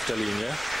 auf der.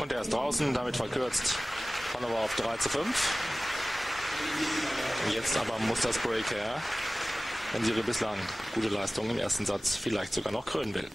Und er ist draußen, damit verkürzt Panowa auf 3 zu 5. Jetzt aber muss das Break her, wenn sie ihre bislang gute Leistung im ersten Satz vielleicht sogar noch krönen will.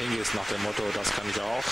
Hingehst nach dem Motto, das kann ich auch.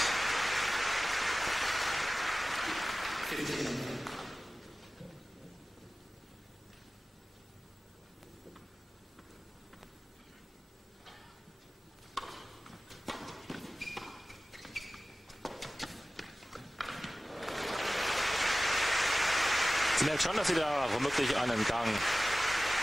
Sie merkt schon, dass sie da womöglich einen Gang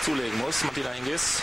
zulegen muss, Martina Hingis.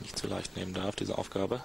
Nicht zu leicht nehmen darf, diese Aufgabe.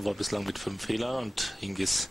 Panova bislang mit fünf Fehlern und Hingis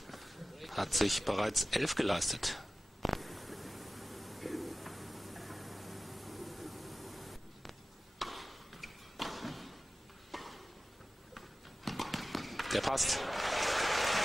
hat sich bereits elf geleistet. Der passt.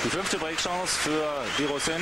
Die fünfte Breakchance für Dirosin.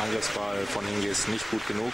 Angriffsball von Hingis nicht gut genug.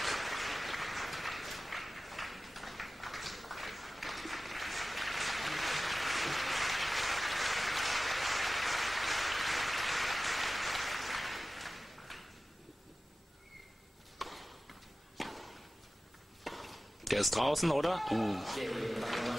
Ist draußen, oder? Uh.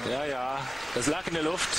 Ja, ja, das lag in der Luft.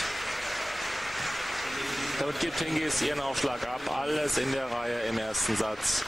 Damit gibt Hingis ihren Aufschlag ab. Alles in der Reihe im ersten Satz.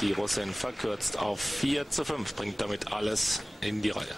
Die Russin verkürzt auf 4 zu 5, bringt damit alles in die Reihe.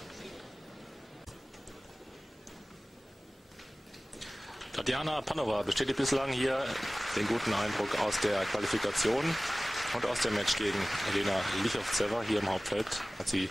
Tatjana Panova bestätigt bislang hier den guten Eindruck aus der Qualifikation und aus dem Match gegen Elena Lichovceva hier im Hauptfeld, als sie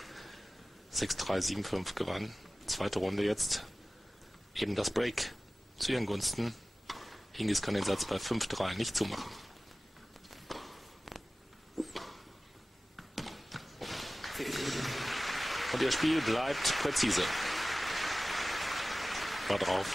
6-3, 7-5 gewann. Zweite Runde jetzt. Eben das Break zu ihren Gunsten. Hingis kann den Satz bei 5-3 nicht zumachen. Und ihr Spiel bleibt präzise. War drauf.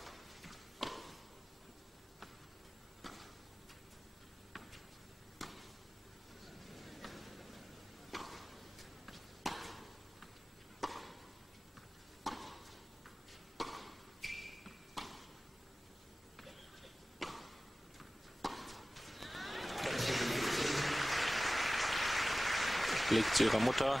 Blick zu ihrer Mutter.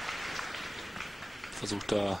Versucht da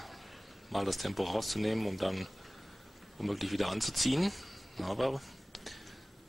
mal das Tempo rauszunehmen, um dann womöglich wieder anzuziehen. Aber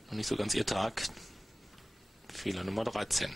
noch nicht so ganz ihr Tag. Fehler Nummer 13.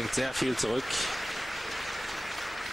bringt sehr viel zurück.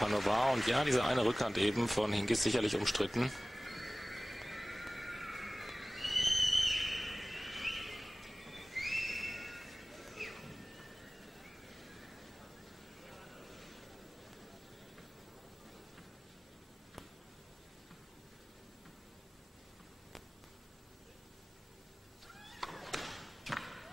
Panova und ja, diese eine Rückhand eben von Hinkes sicherlich umstritten.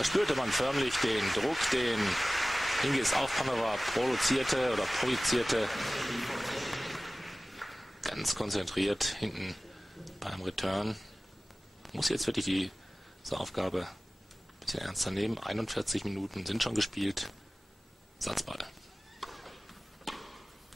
Da spürte man förmlich den Druck, den Hingis auf Panova produzierte oder projizierte. Ganz konzentriert hinten beim Return. Muss jetzt wirklich diese Aufgabe ein bisschen ernster nehmen. 41 Minuten sind schon gespielt. Satzball.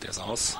Der ist aus.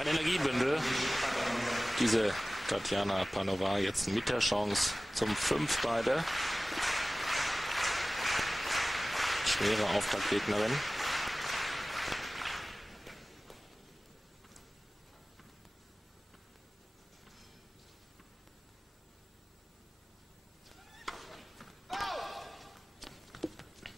ein Energiebündel. Diese Tatjana Panova jetzt mit der Chance zum 5 beide. Schwere Auftaktgegnerin.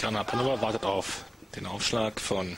Tatjana Panova wartet auf den Aufschlag von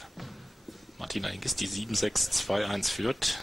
Martina Hingis, die 7-6-2-1 führt.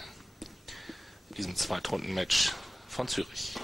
In diesem Zweitrunden-Match von Zürich.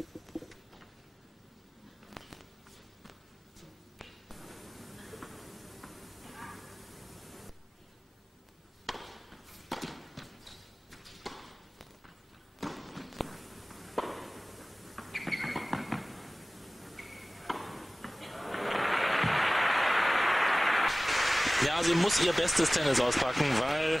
Ja, sie muss ihr bestes Tennis auspacken, weil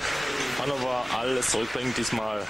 Hannover alles zurückbringt. Diesmal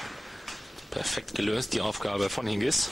perfekt gelöst, die Aufgabe von Hingis.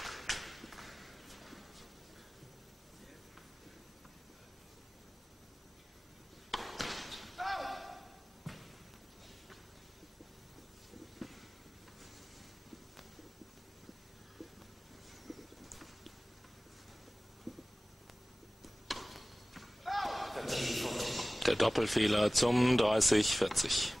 Der Doppelfehler zum 30-40.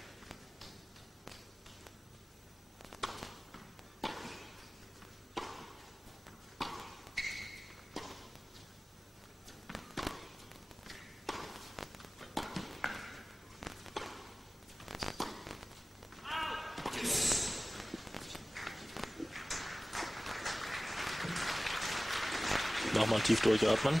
Nochmal tief durchatmen.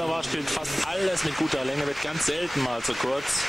Oliver spielt fast alles mit guter Länge, wird ganz selten mal zu kurz.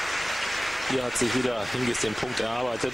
Hier hat sich wieder Hingis den Punkt erarbeitet.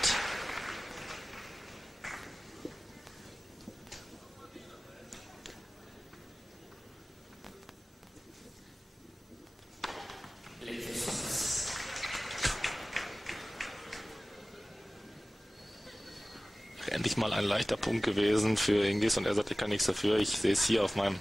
Endlich mal ein leichter Punkt gewesen für Hingis und er sagt, ich kann nichts dafür. Ich sehe es hier auf meinem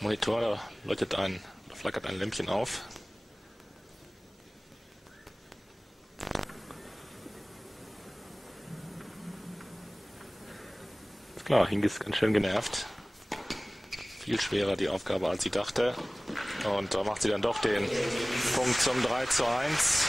Monitor, da leuchtet ein, flackert ein Lämpchen auf. Ist klar, Hingis ganz schön genervt. Viel schwerer die Aufgabe, als sie dachte. Und da macht sie dann doch den Punkt zum 3 zu 1.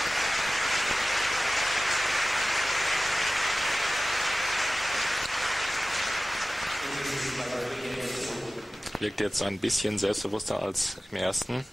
wirkt jetzt ein bisschen selbstbewusster als im ersten.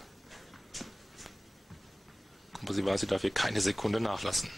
Sie darf hier keine Sekunde nachlassen.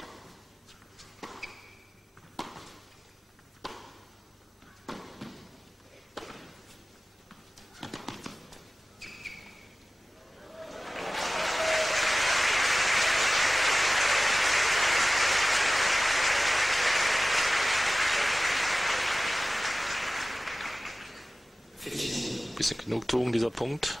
Bisschen Genugtuung dieser Punkt.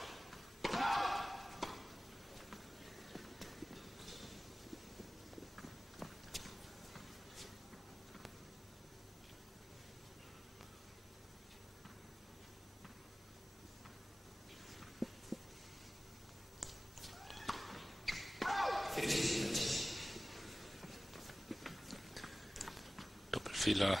Fehler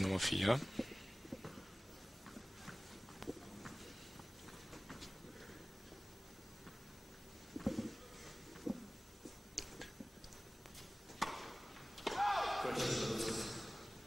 Nummer 4.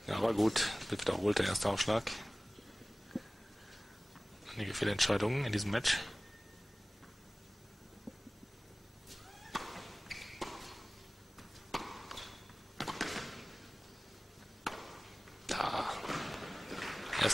Ja, war gut. Wird wiederholt der erste Aufschlag. Einige Fehlentscheidungen in diesem Match.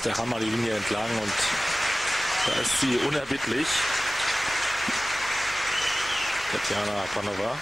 Der Hammer die Linie entlang und da ist sie unerbittlich. Tatjana Panova.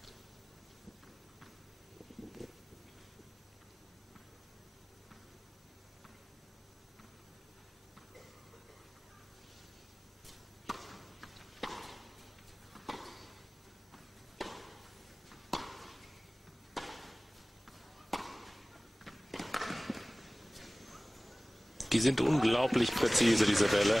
Die sind unglaublich präzise, diese Bälle.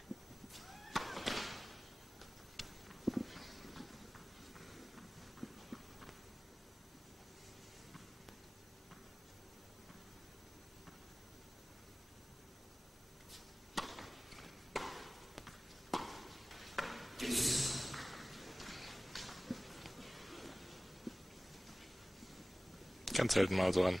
Ganz selten mal so ein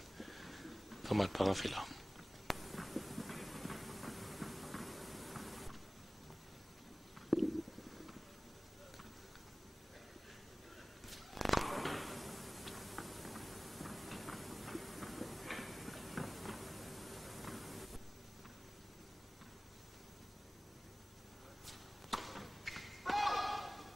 vermeidbarer Fehler.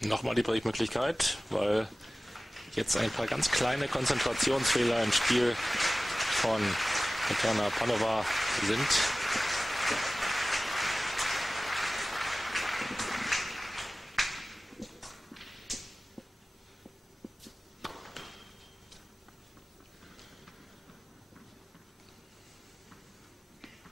Nochmal die Brechmöglichkeit, weil jetzt ein paar ganz kleine Konzentrationsfehler im Spiel von Tatjana Panova sind.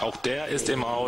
Auch der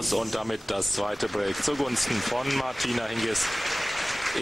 Aus und damit das zweite Break zugunsten von Martina Hingis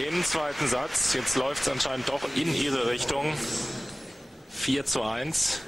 im zweiten Satz. Jetzt läuft es anscheinend doch in ihre Richtung. 4 zu 1.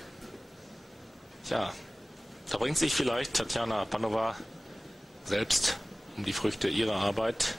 Tja, da bringt sich vielleicht Tatjana Panova selbst um die Früchte ihrer Arbeit.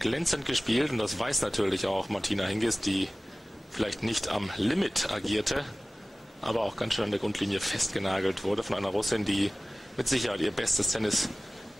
Glänzend gespielt und das weiß natürlich auch Martina Hingis, die vielleicht nicht am Limit agierte, aber auch ganz schön an der Grundlinie festgenagelt wurde von einer Russin, die mit Sicherheit ihr bestes Tennis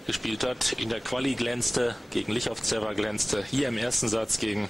gespielt hat. In der Quali glänzte, gegen Lichovceva glänzte, hier im ersten Satz gegen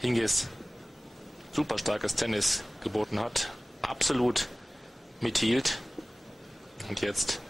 Hingis super starkes Tennis geboten hat, absolut mithielt und jetzt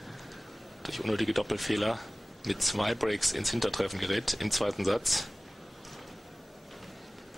durch unnötige Doppelfehler mit zwei Breaks ins Hintertreffen gerät im zweiten Satz.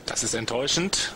Das ist enttäuschend.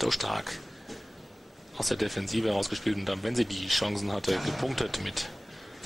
So stark aus der Defensive herausgespielt und dann, wenn sie die Chancen hatte, gepunktet mit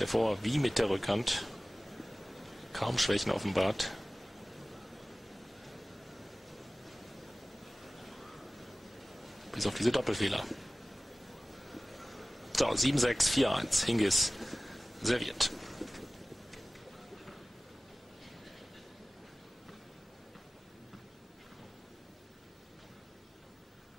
der Vor- wie mit der Rückhand. Kaum Schwächen offenbart. Bis auf diese Doppelfehler. So, 7-6, 4-1. Hingis serviert.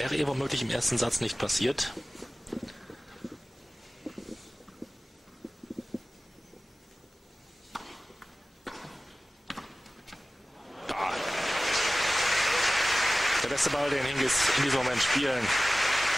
Wäre ihr womöglich im ersten Satz nicht passiert. Da. Der beste Ball, den Hingis in diesem Moment spielen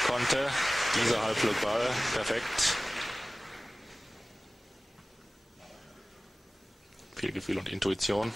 konnte. Dieser Halbflugball. Perfekt. Viel Gefühl und Intuition.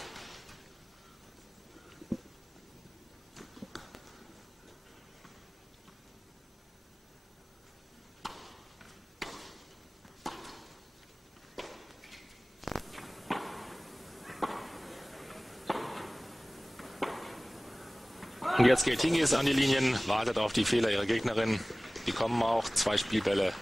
Und jetzt geht Hingis an die Linien, wartet auf die Fehler ihrer Gegnerin. Die kommen auch. Zwei Spielbälle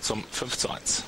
zum 5 zu 1.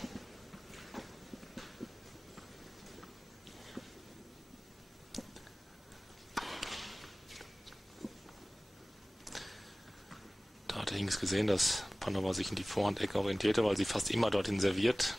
Da hatte Hingis gesehen, dass Panova sich in die Vorhandecke orientierte, weil sie fast immer dorthin serviert.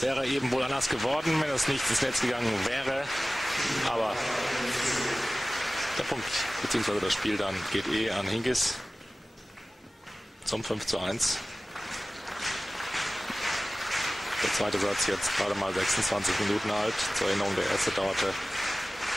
Wäre eben wohl anders geworden, wenn es nicht ins Netz gegangen wäre. Aber der Punkt bzw. das Spiel dann geht eh an Hinkes zum 5 zu 1. Der zweite Satz jetzt gerade mal 26 Minuten alt. Zur Erinnerung, der erste dauerte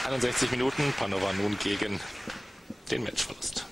61 Minuten. Panova nun gegen den Matchverlust.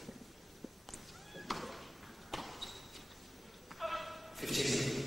15.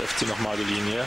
trifft sie nochmal die Linie.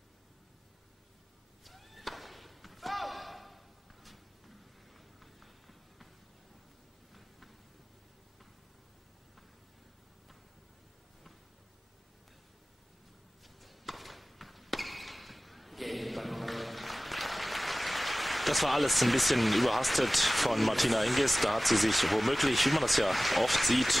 Das war alles ein bisschen überhastet von Martina Hingis. Da hat sie sich womöglich, wie man das ja oft sieht,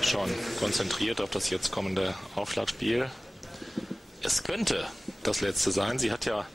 schon konzentriert auf das jetzt kommende Aufschlagspiel. Es könnte das letzte sein. Sie hat ja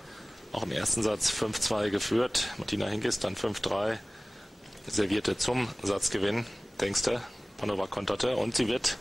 auch im ersten Satz 5-2 geführt. Martina Hingis dann 5-3 servierte zum Satzgewinn. Denkste, Panova konterte und sie wird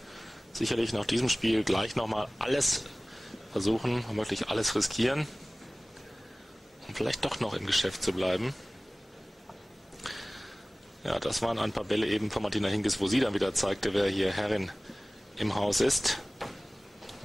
sicherlich nach diesem Spiel gleich nochmal alles versuchen, wirklich alles riskieren um vielleicht doch noch im Geschäft zu bleiben. Ja, das waren ein paar Bälle eben von Martina Hinkes, wo sie dann wieder zeigte, wer hier Herrin im Haus ist.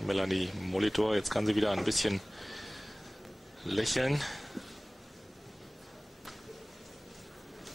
Melanie Molitor, jetzt kann sie wieder ein bisschen lächeln.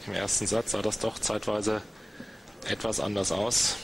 Im ersten Satz sah das doch zeitweise etwas anders aus.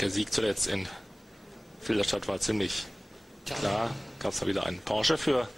Der Sieg zuletzt in Filderstadt war ziemlich klar. Gab es da wieder einen Porsche für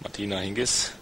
Martina Hingis.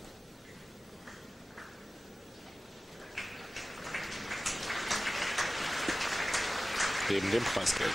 Neben dem Preisgeld.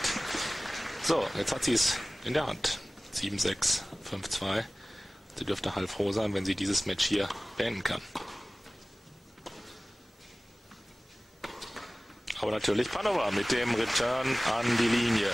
So, jetzt hat sie es in der Hand. 7-6, 5-2. Sie dürfte halbfroh sein, wenn sie dieses Match hier beenden kann. Aber natürlich Panova mit dem Return an die Linie.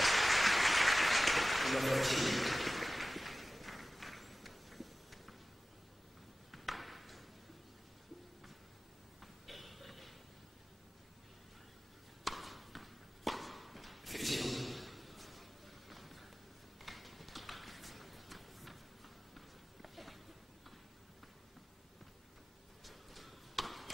number two.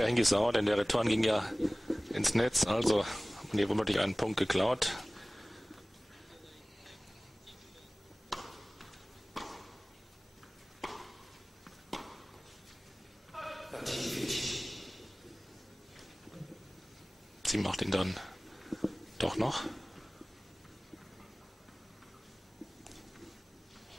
Ja, Hingi sauer, denn der Return ging ja ins Netz. Also haben hier womöglich einen Punkt geklaut.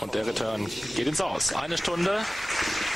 Und der Return geht ins Aus. Eine Stunde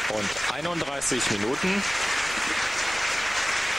und 31 Minuten.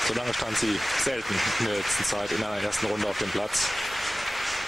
So lange stand sie selten in der letzten Zeit in einer ersten Runde auf dem Platz.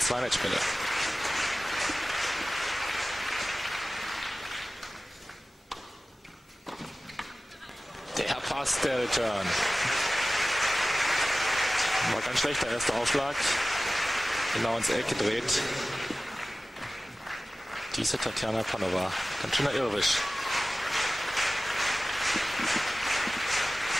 Zwei Matchspiele. Der passt der Return. War kein schlechter erster Aufschlag. Genau ins Eck gedreht. Diese Tatjana Panova. Ganz schöner Irrwisch.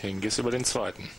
Hingis über den zweiten.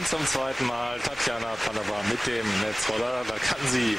Und zum zweiten Mal Tatjana Panova mit dem Netzroller. Da kann sie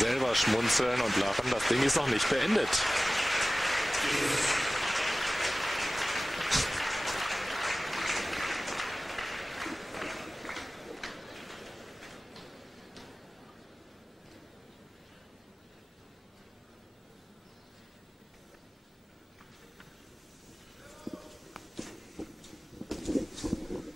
selber schmunzeln und lachen. Das Ding ist noch nicht beendet.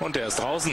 Und der ist draußen.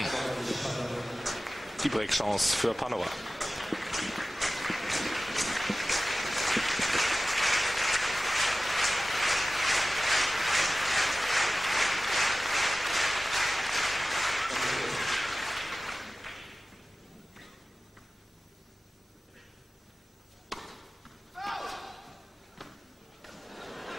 Die Breakchance für Panova.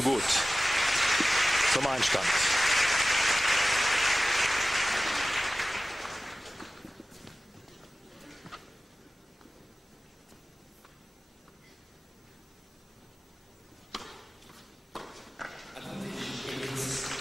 zu gut. Zum Einstand.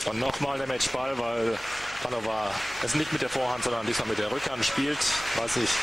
Und nochmal der Matchball, weil Panova es nicht mit der Vorhand, sondern diesmal mit der Rückhand spielt. Weiß nicht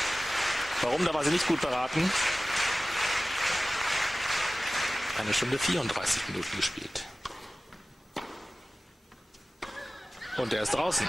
warum, da war sie nicht gut beraten. Eine Stunde 34 Minuten gespielt. Und er ist draußen.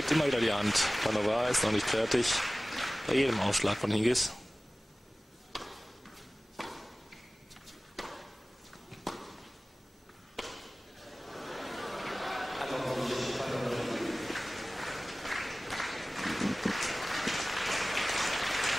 Hebt immer wieder die Hand. Panova ist noch nicht fertig. Bei jedem Aufschlag von Hingis.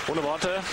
Ohne Worte.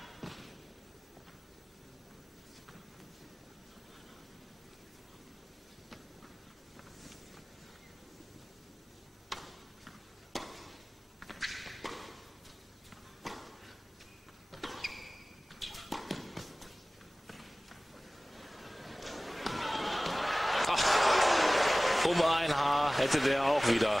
Um ein Haar hätte der auch wieder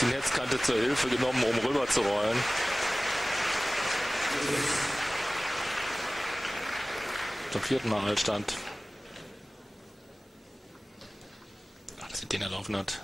die Netzkante zur Hilfe genommen, um rüber zu rollen. Zum vierten Mal Altstand. Ach, dass sie den erlaufen hat.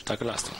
Starke Leistung.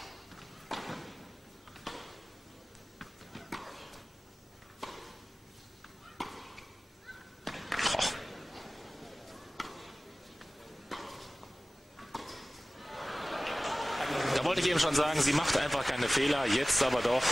Ich eben schon sagen, sie macht einfach keine Fehler, jetzt aber doch.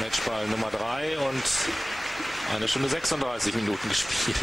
Matchball Nummer 3 und eine Stunde 36 Minuten gespielt.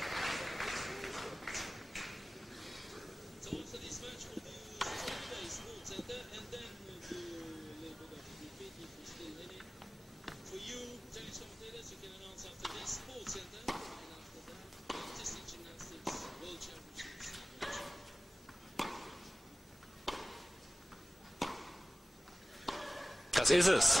Das ist es.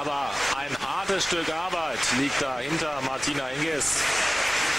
Aber ein hartes Stück Arbeit liegt da hinter Martina Hingis.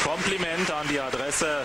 Kompliment an die Adresse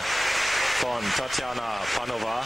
von Tatjana Panova.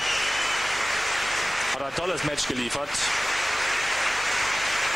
Hat ein tolles Match geliefert.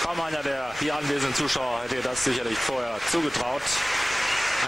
Kaum einer der hier anwesenden Zuschauer hätte das sicherlich vorher zugetraut.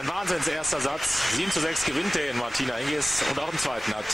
Ein Wahnsinns erster Satz. 7 zu 6 gewinnt den Martina Hingis und auch im zweiten hat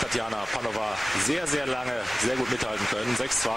Tatjana Panova sehr, sehr lange sehr gut mithalten können. 6-2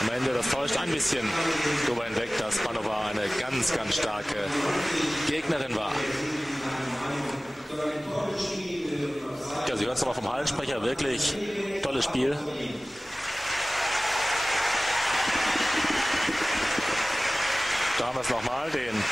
am Ende. Das täuscht ein bisschen darüber hinweg, dass Panova eine ganz, ganz starke Gegnerin war. Ja, Sie hören es nochmal vom Hallensprecher. Wirklich tolles Spiel. Da haben wir es nochmal, den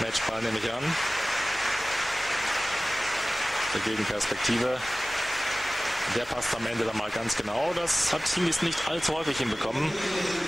Matchball nehme ich an. Der Gegenperspektive. Der passt am Ende dann mal ganz genau. Das hat Teamis nicht allzu häufig hinbekommen,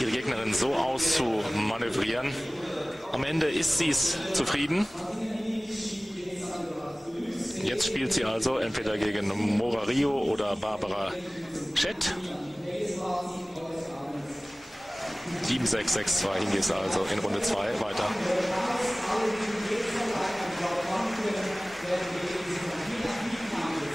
ihre Gegnerin so auszumanövrieren. Am Ende ist sie es zufrieden. Jetzt spielt sie also entweder gegen Morario oder Barbara Schett. 7-6-6-2 hingehst also in Runde 2 weiter.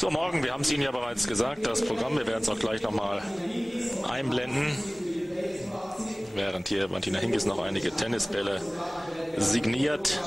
So, morgen, wir haben es Ihnen ja bereits gesagt, das Programm, wir werden es auch gleich nochmal einblenden. Während hier Martina Hingis noch einige Tennisbälle signiert.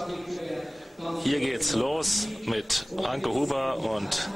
Hier geht's los mit Anke Huber und